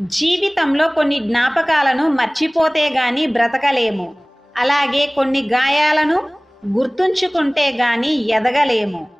జీవితంలో కొన్ని జ్ఞాపకాలను మర్చిపోతే గాని బ్రతకలేము. అలాగే కొన్ని గాయాలను గుర్తుంచుకుంటే గాని ఎదగలేము.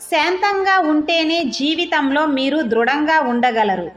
శాంతంగా ఉంటేనే జీవితంలో మీరు దృఢంగా ఉండగలరు.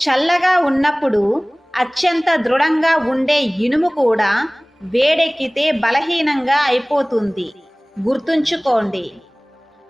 చల్లగా ఉన్నప్పుడు అత్యంత దృఢంగా ఉండే ఇనుము కూడా వేడెక్కితే బలహీనంగా అయిపోతుంది. గుర్తుంచుకోండి.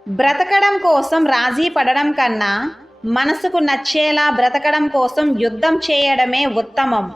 బ్రతకడం కోసం రాజీ పడడం కన్నా మనసుకు నచ్చేలా బ్రతకడం కోసం యుద్ధం చేయడమే ఉత్తమం.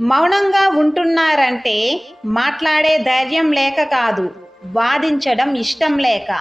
మౌనంగా ఉంటున్నారంటే మాట్లాడే ధైర్యం లేక కాదు వాదించడం ఇష్టం లేక.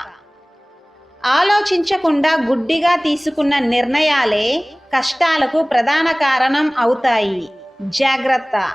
ఆలోచించకుండా గుడ్డిగా తీసుకున్న నిర్ణయాలే కష్టాలకు ప్రధాన కారణం అవుతాయి. జాగ్రత్త.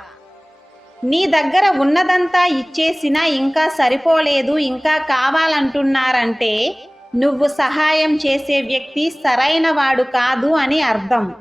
నీ దగ్గర ఉన్నదంతా ఇచ్చేసినా ఇంకా సరిపోలేదు ఇంకా కావాలంటున్నారంటే నువ్వు సహాయం చేసే వ్యక్తి సరైనవాడు కాదు అని అర్థం.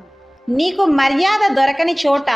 నీకు మర్యాద దొరకని చోట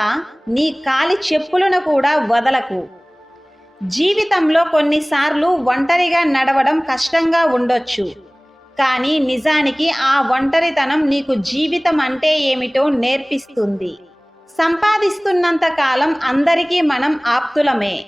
నీ కాలి చెప్పులను కూడా వదలకు. జీవితంలో కొన్నిసార్లు ఒంటరిగా నడవడం కష్టంగా ఉండొచ్చు. కానీ నిజానికి ఆ ఒంటరితనం నీకు జీవితం అంటే ఏమిటో నేర్పిస్తుంది. సంపాదిస్తున్నంత కాలం అందరికీ మనం ఆప్తులమే.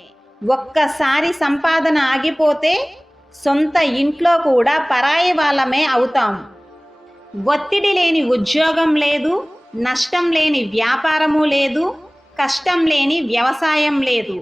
ఒక్కసారి సంపాదన ఆగిపోతే సొంత ఇంట్లో కూడా పరాయి వాళ్ళమే అవుతాం. ఒత్తిడి లేని ఉద్యోగం లేదు నష్టం లేని వ్యాపారము లేదు కష్టం లేని వ్యవసాయం లేదు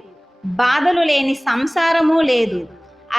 బాధలు లేని సంసారము లేదు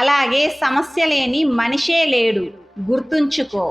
అలాగే సమస్య లేని మనిషే లేడు గుర్తుంచుకో.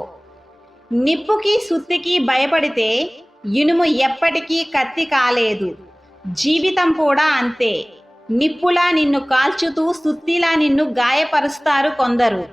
నిప్పుకి సుత్తికి భయపడితే ఇనుము ఎప్పటికీ కత్తి కాలేదు జీవితం కూడా అంతే. నిప్పులా నిన్ను కాల్చుతూ సుత్తిలా నిన్ను గాయపరుస్తారు కొందరు.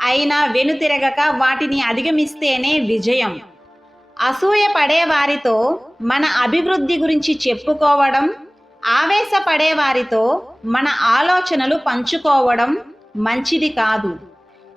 అయినా వెనుతిరగక వాటిని అధిగమిస్తేనే విజయం. అసూయ పడే వారితో మన అభివృద్ధి గురించి చెప్పుకోవడం ఆవేశపడే వారితో మన ఆలోచనలు పంచుకోవడం మంచిది కాదు.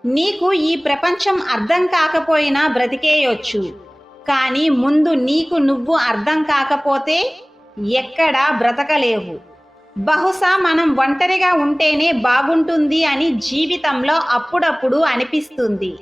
నీకు ఈ ప్రపంచం అర్థం కాకపోయినా బ్రతికేయొచ్చు. కానీ ముందు నీకు నువ్వు అర్థం కాకపోతే ఎక్కడా బ్రతకలేవు. బహుశా మనం ఒంటరిగా ఉంటేనే బాగుంటుంది అని జీవితంలో అప్పుడప్పుడు అనిపిస్తుంది.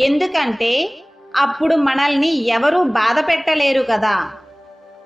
ఎందుకంటే అప్పుడు మనల్ని ఎవరూ బాధ పెట్టలేరు కదా.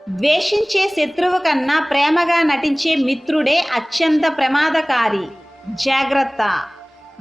ద్వేషించే శత్రువు కన్నా ప్రేమగా నటించే మిత్రుడే అత్యంత ప్రమాదకారి. జాగ్రత్త.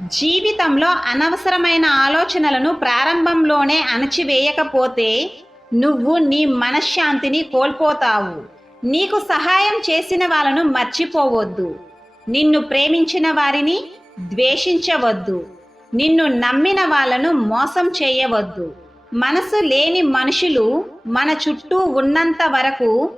జీవితంలో అనవసరమైన ఆలోచనలను ప్రారంభంలోనే అణచివేయకపోతే నువ్వు నీ మనశ్శాంతిని కోల్పోతావు. నీకు సహాయం చేసిన వాళ్ళను మర్చిపోవద్దు. నిన్ను ప్రేమించిన వారిని ద్వేషించవద్దు. నిన్ను నమ్మిన వాళ్ళను మోసం చేయవద్దు. మనసు లేని మనుషులు మన చుట్టూ ఉన్నంత వరకు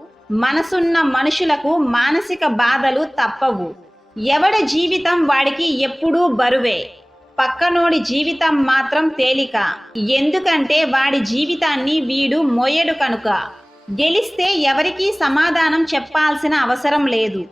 మనసున్న మనుషులకు మానసిక బాధలు తప్పవు. ఎవడి జీవితం వాడికి ఎప్పుడూ బరువే. పక్కనోడి జీవితం మాత్రం తేలిక. ఎందుకంటే వాడి జీవితాన్ని వీడు మోయడు కనుక. గెలిస్తే ఎవరికీ సమాధానం చెప్పాల్సిన అవసరం లేదు.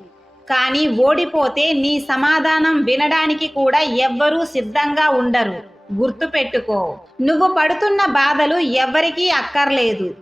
కానీ ఓడిపోతే నీ సమాధానం వినడానికి కూడా ఎవ్వరూ సిద్ధంగా ఉండరు. గుర్తుపెట్టుకో నువ్వు పడుతున్న బాధలు ఎవ్వరికీ అక్కర్లేదు.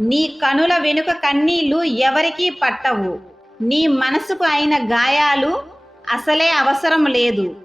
నీ కనుల వెనుక కన్నీళ్ళు ఎవరికీ పట్టవు. నీ మనసుకు అయిన గాయాలు అసలే అవసరం లేదు.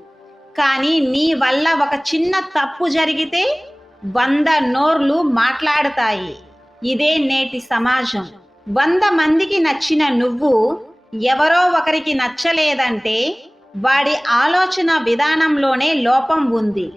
కానీ నీ వల్ల ఒక చిన్న తప్పు జరిగితే వంద నోర్లు మాట్లాడతాయి. ఇదే నేటి సమాజం. వంద మందికి నచ్చిన నువ్వు ఎవరో ఒకరికి నచ్చలేదంటే వాడి ఆలోచన విధానంలోనే లోపం ఉంది.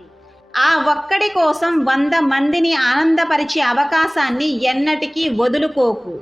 ఆ ఒక్కడి కోసం వంద మందిని ఆనందపరిచే అవకాశాన్ని ఎన్నటికీ వదులుకోకు.